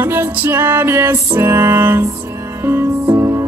I'm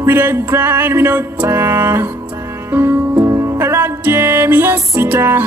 We don't grind, we no time. Around game, me a seeker.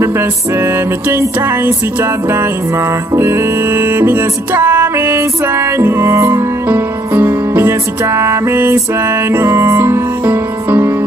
Me best me king kind seeker diamond. Eh, me a seeker, me say no. Me a seeker, me say no.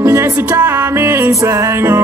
Me a seeker, me say no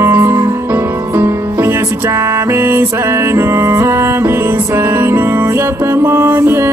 menya sika mensɛe no mensɛe no yɛpɛ mɔnie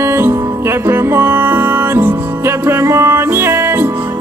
yɛpɛ mɔni yɛpɛ mɔnie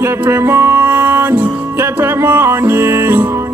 yɛpɛ mɔni yɛpɛ mɔnie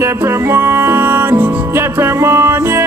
yɛpɛ mɔni yɛpɛ mɔnie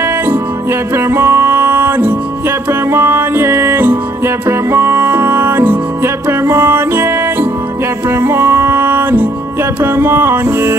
yɛpɛ mɔni yɛpɛ mɔnie yɛpɛ mɔni yɛpɛ mɔnie yɛpɛ mɔni yɛpɛ mɔnie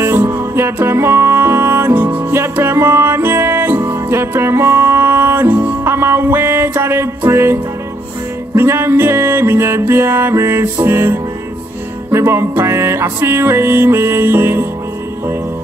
yɛpɛ mɔni yɛpɛ mɔnie every morning. I'm awake, and I pray. Me nyamie, me nyabia, me fie. Me bumpaye, I feel way me ye.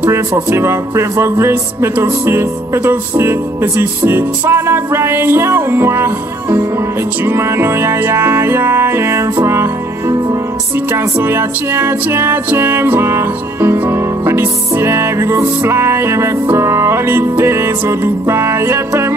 Pray for favor, pray for grace. Me to fear, me to fear, me si fear. Father, Brian, yeah, umwa. Ejuma no ya ya ya emfa. Sikanso ya chia chia chia ma. But this year we go fly ever cross. Holiday holidays, Odubaye,